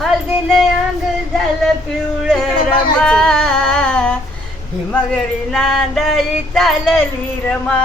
हळदीने अंग झालं पिवळं रमा भीमगरी नांदाई चालली रमा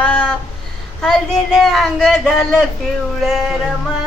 हळदीने अंग झालं पिवळं रमा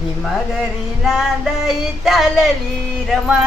भीमगरी नांदाई चालली रमा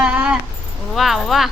वा वा.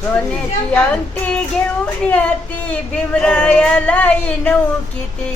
सोन्याची अंगठी घेऊन येती भीमरायाला नऊ किती.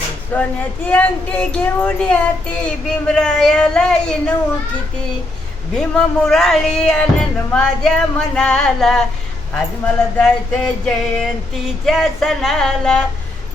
सोन्याची अंगठी घेऊन येती भीमरायाला नऊ किती भीम मुराळी आनंद माझ्या मनाला. आज मला जायचंय जयंतीच्या सणाला.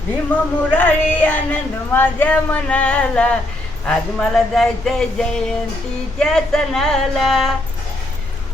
भीम मुराळी आनंद माझ्या मनाला. आज मला जायचंय जयंतीच्या सणाला.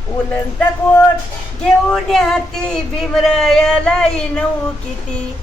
उलंत कोट घेऊन हाती भीमरायाला नऊ किती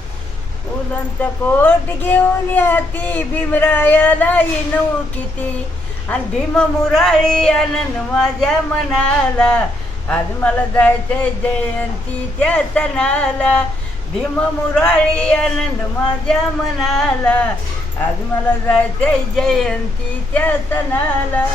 उलंचा कोट घेऊन हाती भीमरायाला नऊ किती? आणि भीम मुराळी आनंद माझ्या मनाला. आज मला जायचंय जयंतीच्या सणाला. भीम मुराळी आनंद माझ्या मनाला. आज मला जायचंय जयंतीच्या सणाला.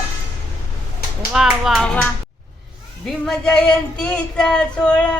वा वा वा. भीम जयंतीचा सोहळा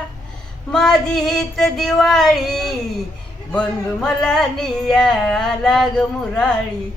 माझी हीच दिवाळी. बंधू मला निया लाग मुराळी.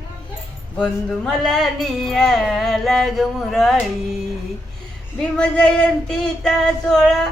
बंधू मला निया लाग मुराळी. भीम जयंतीचा सोळा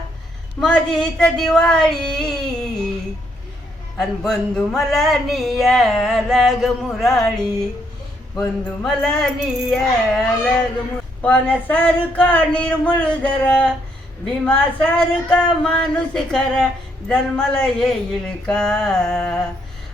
माझी तर दिवाळी. आणि बंधू मला निया लाग मुराळी. बंधू मला निया लाग मु पाण्यासारखा निर्मळ जरा. भीमासारखा माणूस खरा जन्माला येईल का?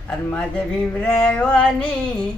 आणि माझ्या भीमरायवानी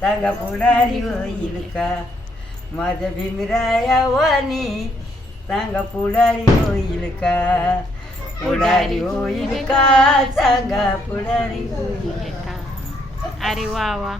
सांगा पुढारी होईल का? माझ्या भीमरायावानी सांगा पुढारी होईल का? पुढारी होईल का? सांगा पुढारी होईल का? अरे वा वा.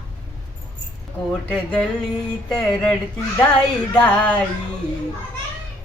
कोट गल्ली तर रडती दाई दाई.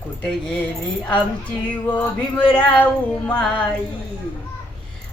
कुठे गेली आमची वो भीमराऊ माई?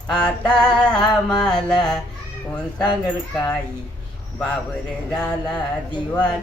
आता आम्हाला कोण सांगल काही बाबर झाला दिवान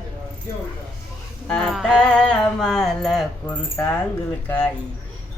आता आम्हाला कोण सांगल काही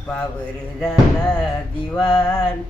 बाबर झाला दिवान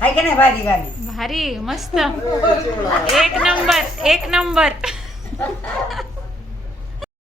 आहे का नाही भारी गाणी? भारी मस्त. एक नंबर एक नंबर.